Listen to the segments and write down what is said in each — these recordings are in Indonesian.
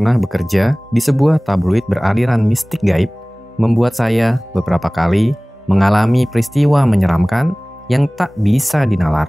pernah bekerja di sebuah tabloid beraliran mistik gaib membuat saya beberapa kali mengalami peristiwa menyeramkan yang tak bisa dinalar.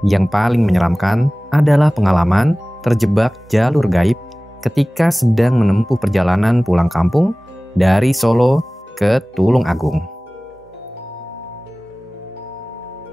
Yang paling menyeramkan adalah pengalaman terjebak jalur gaib ketika sedang menempuh perjalanan pulang kampung dari Solo ke Tulung Agung.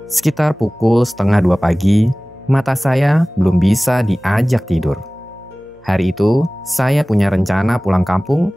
Sekitar pukul setengah dua pagi, mata saya belum bisa diajak tidur. Hari itu, saya punya rencana pulang kampung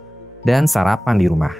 dan sarapan di rumah.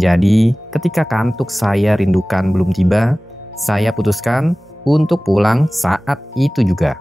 Jadi, ketika kantuk saya rindukan belum tiba, saya putuskan untuk pulang saat itu juga.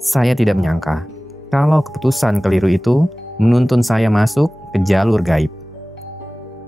Saya tidak menyangka kalau keputusan keliru itu menuntun saya masuk ke jalur gaib.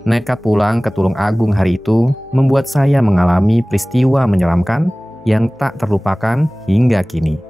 Nekat pulang ke Tulung Agung hari itu membuat saya mengalami peristiwa menyeramkan yang tak terlupakan hingga kini.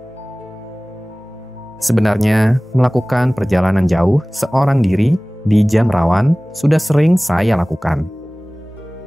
Sebenarnya, melakukan perjalanan jauh seorang diri di jam rawan sudah sering saya lakukan.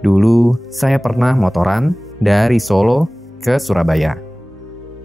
Dulu, saya pernah motoran dari Solo ke Surabaya.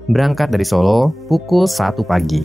Berangkat dari Solo pukul 1 pagi,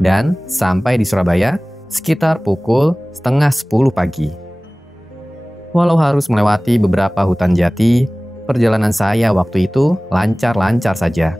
dan sampai di Surabaya sekitar pukul setengah 10 pagi. Walau harus melewati beberapa hutan jati, perjalanan saya waktu itu lancar-lancar saja.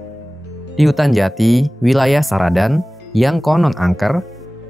Di hutan jati, wilayah Saradan, yang konon angker,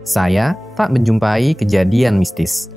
saya tak menjumpai kejadian mistis.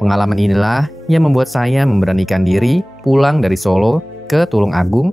Pengalaman inilah yang membuat saya memberanikan diri pulang dari Solo ke Tulung Agung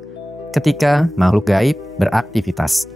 ketika makhluk gaib beraktivitas.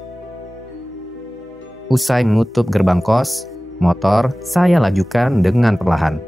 Usai menutup gerbang kos, motor saya lajukan dengan perlahan.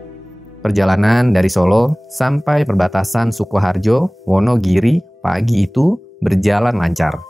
Perjalanan dari Solo sampai perbatasan Sukoharjo, Wonogiri pagi itu berjalan lancar.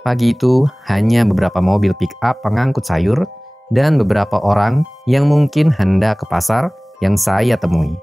Pagi itu hanya beberapa mobil pick-up pengangkut sayur dan beberapa orang yang mungkin hendak ke pasar yang saya temui.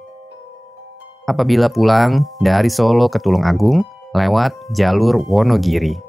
Apabila pulang dari Solo ke Tulung Agung lewat jalur Wonogiri.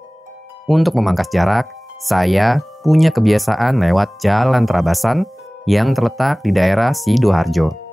Untuk memangkas jarak, saya punya kebiasaan lewat jalan terabasan yang terletak di daerah Sidoarjo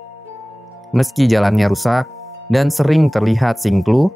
meski jalannya rusak dan sering terlihat singklu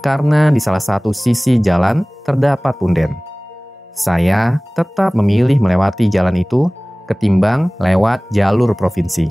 karena di salah satu sisi jalan terdapat punden. Saya tetap memilih melewati jalan itu ketimbang lewat jalur provinsi.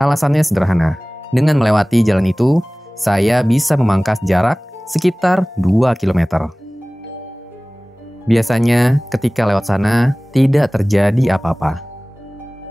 Alasannya sederhana. Dengan melewati jalan itu, saya bisa memangkas jarak sekitar 2 km. Biasanya ketika lewat sana tidak terjadi apa-apa.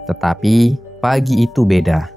Tetapi pagi itu beda.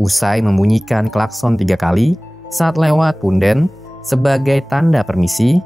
Usai membunyikan klakson tiga kali saat lewat punden sebagai tanda permisi,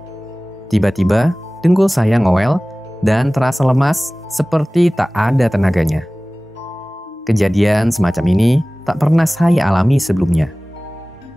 tiba-tiba dengkul saya ngowel dan terasa lemas seperti tak ada tenaganya. Kejadian semacam ini tak pernah saya alami sebelumnya.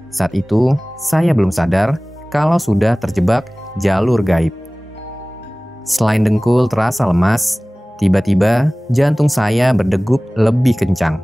Saat itu, saya belum sadar kalau sudah terjebak jalur gaib. Selain dengkul terasa lemas, tiba-tiba jantung saya berdegup lebih kencang.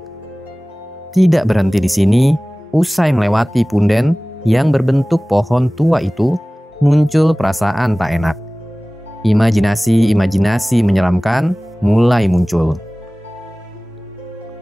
Tidak berhenti di sini, usai melewati punden yang berbentuk pohon tua itu, muncul perasaan tak enak. Imajinasi-imajinasi menyeramkan mulai muncul.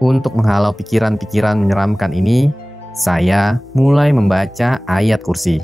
Untuk menghalau pikiran-pikiran menyeramkan ini, saya mulai membaca ayat kursi.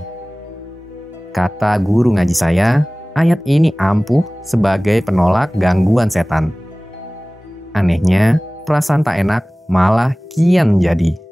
Kata guru ngaji saya, ayat ini ampuh sebagai penolak gangguan setan. Anehnya, perasaan tak enak malah kian menjadi.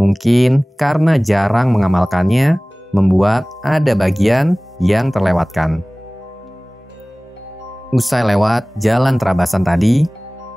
Mungkin karena jarang mengamalkannya, membuat ada bagian yang terlewatkan. Usai lewat jalan terabasan tadi,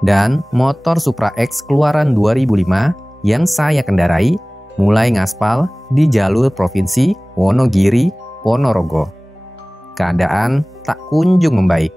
dan motor Supra X keluaran 2005 yang saya kendarai mulai ngaspal di jalur provinsi Wonogiri, Ponorogo. Keadaan tak kunjung membaik.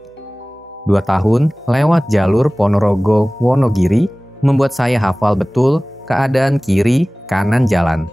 Dua tahun lewat jalur Ponorogo Wonogiri membuat saya hafal betul keadaan kiri kanan jalan.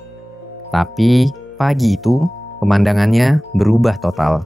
Tapi pagi itu pemandangannya berubah total.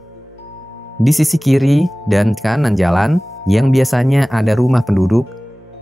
Di sisi kiri dan kanan jalan yang biasanya ada rumah penduduk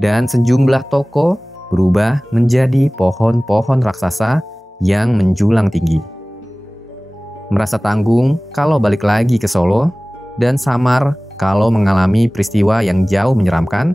dan sejumlah toko berubah menjadi pohon-pohon raksasa yang menjulang tinggi. Merasa tanggung kalau balik lagi ke Solo dan samar kalau mengalami peristiwa yang jauh menyeramkan,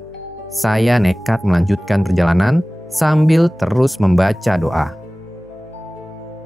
saya nekat melanjutkan perjalanan sambil terus membaca doa.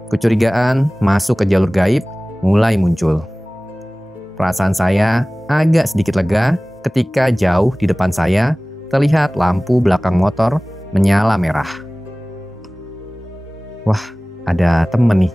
Kecurigaan masuk ke jalur gaib mulai muncul. Perasaan saya agak sedikit lega ketika jauh di depan saya terlihat lampu belakang motor menyala merah. Wah, ada temen nih.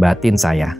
Batin saya.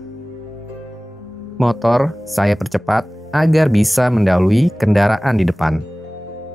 Motor saya percepat agar bisa mendahului kendaraan di depan.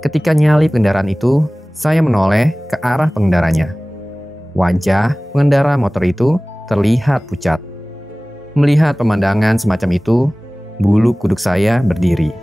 Ketika nyalip kendaraan itu, saya menoleh ke arah pengendaranya. Wajah pengendara motor itu terlihat pucat. Melihat pemandangan semacam itu, bulu kuduk saya berdiri.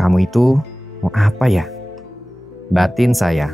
Kamu itu mau apa ya? Batin saya.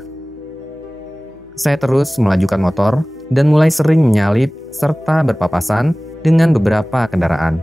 Saya terus melajukan motor dan mulai sering menyalip serta berpapasan dengan beberapa kendaraan.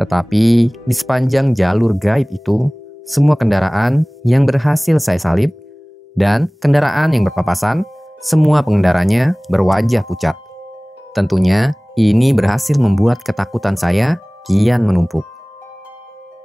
Tetapi di sepanjang jalur gaib itu, semua kendaraan yang berhasil saya salip dan kendaraan yang berpapasan, semua pengendaranya berwajah pucat. Tentunya ini berhasil membuat ketakutan saya kian menumpuk.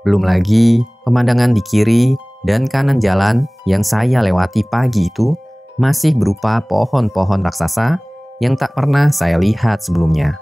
Belum lagi pemandangan di kiri dan kanan jalan yang saya lewati pagi itu masih berupa pohon-pohon raksasa yang tak pernah saya lihat sebelumnya.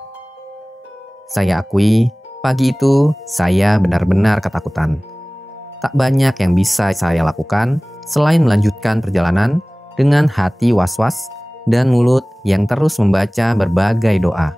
Saya akui, pagi itu saya benar-benar ketakutan. Tak banyak yang bisa saya lakukan selain melanjutkan perjalanan dengan hati was-was dan mulut yang terus membaca berbagai doa.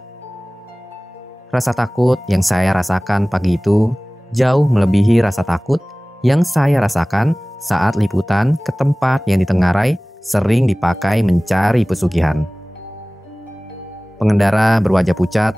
Rasa takut yang saya rasakan pagi itu jauh melebihi rasa takut yang saya rasakan saat liputan ke tempat yang ditengarai sering dipakai mencari pesugihan. Pengendara berwajah pucat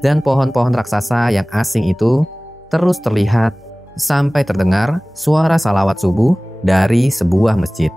dan pohon-pohon raksasa yang asing itu terus terlihat sampai terdengar suara salawat subuh dari sebuah masjid.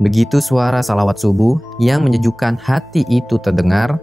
Begitu suara salawat subuh yang menyejukkan hati itu terdengar,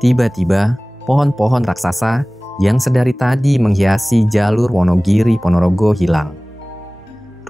tiba-tiba pohon-pohon raksasa yang sedari tadi menghiasi jalur Wonogiri Ponorogo hilang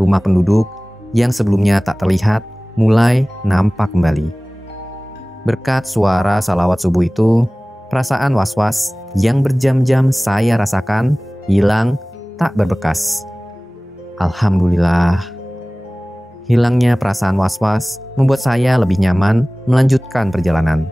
rumah penduduk yang sebelumnya tak terlihat mulai nampak kembali. Berkat suara salawat subuh itu, perasaan was-was yang berjam-jam saya rasakan hilang tak berbekas. Alhamdulillah. Hilangnya perasaan was-was membuat saya lebih nyaman melanjutkan perjalanan.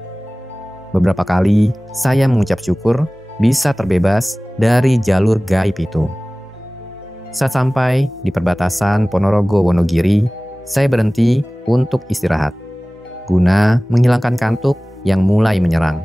Beberapa kali saya mengucap syukur bisa terbebas dari jalur gaib itu. Saat sampai di perbatasan Ponorogo Wonogiri, saya berhenti untuk istirahat, guna menghilangkan kantuk yang mulai menyerang.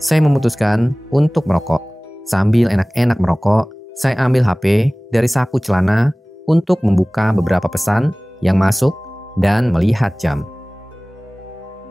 Saya memutuskan untuk merokok. Sambil enak-enak merokok, saya ambil HP dari saku celana untuk membuka beberapa pesan yang masuk dan melihat jam.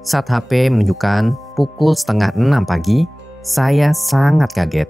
Saat HP menunjukkan pukul setengah enam pagi, saya sangat kaget.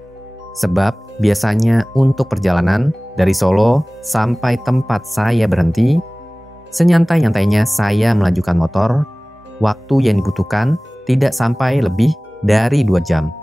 Sebab biasanya untuk perjalanan dari Solo sampai tempat saya berhenti, senyantai-nyantainya saya melanjutkan motor, waktu yang dibutuhkan tidak sampai lebih dari dua jam.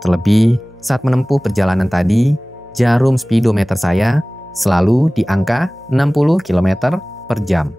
Terlebih, saat menempuh perjalanan tadi, jarum speedometer saya selalu di angka 60 km per jam.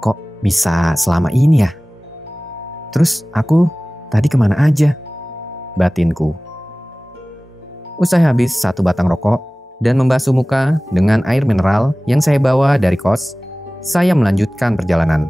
Kok bisa selama ini ya? Terus aku tadi ke mana aja? Batinku. Usai habis satu batang rokok dan membasuh muka dengan air mineral yang saya bawa dari kos, saya melanjutkan perjalanan.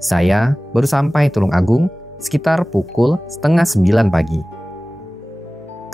Saya baru sampai Tulung Agung sekitar pukul setengah sembilan pagi.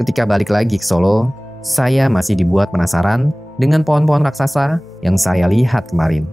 Ketika balik lagi ke Solo, saya masih dibuat penasaran dengan pohon-pohon raksasa yang saya lihat kemarin.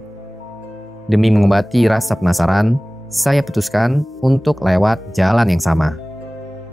Demi mengobati rasa penasaran, saya putuskan untuk lewat jalan yang sama.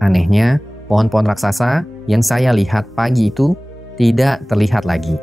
Anehnya, pohon-pohon raksasa yang saya lihat pagi itu tidak terlihat lagi.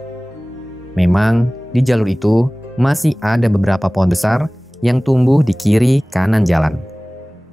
Memang di jalur itu masih ada beberapa pohon besar yang tumbuh di kiri kanan jalan.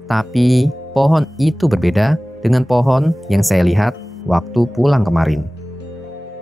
Tapi pohon itu berbeda dengan pohon yang saya lihat waktu pulang kemarin.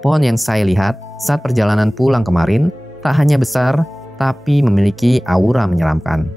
Pohon yang saya lihat saat perjalanan pulang kemarin tak hanya besar, tapi memiliki aura menyeramkan.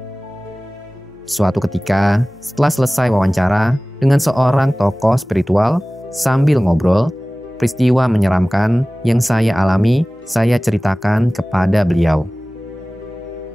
Suatu ketika, setelah selesai wawancara dengan seorang tokoh spiritual, Sambil ngobrol, peristiwa menyeramkan yang saya alami saya ceritakan kepada beliau.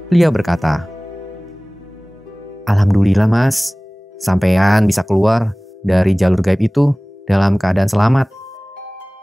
Beliau berkata, Alhamdulillah mas, sampean bisa keluar dari jalur gaib itu dalam keadaan selamat.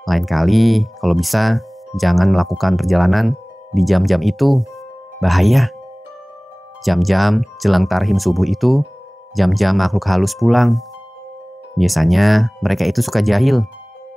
Lain kali, kalau bisa, jangan melakukan perjalanan di jam-jam itu. Bahaya. Jam-jam jelang tarhim subuh itu, jam-jam makhluk halus pulang Biasanya mereka itu suka jahil.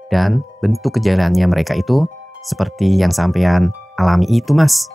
dan bentuk kejalannya mereka itu seperti yang sampean alami itu mas.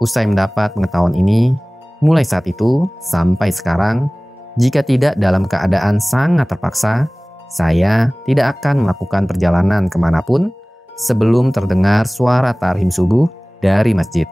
Usai mendapat pengetahuan ini, mulai saat itu sampai sekarang, jika tidak dalam keadaan sangat terpaksa, saya tidak akan melakukan perjalanan ke mana pun sebelum terdengar suara tarhim subuh dari masjid.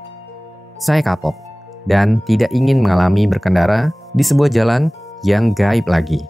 Saya kapok dan tidak ingin mengalami berkendara di sebuah jalan yang gaib lagi.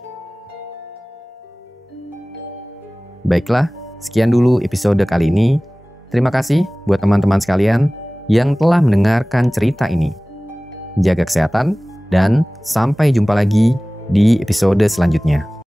Baiklah, sekian dulu episode kali ini. Terima kasih buat teman-teman sekalian yang telah mendengarkan cerita ini. Jaga kesehatan dan sampai jumpa lagi di episode selanjutnya.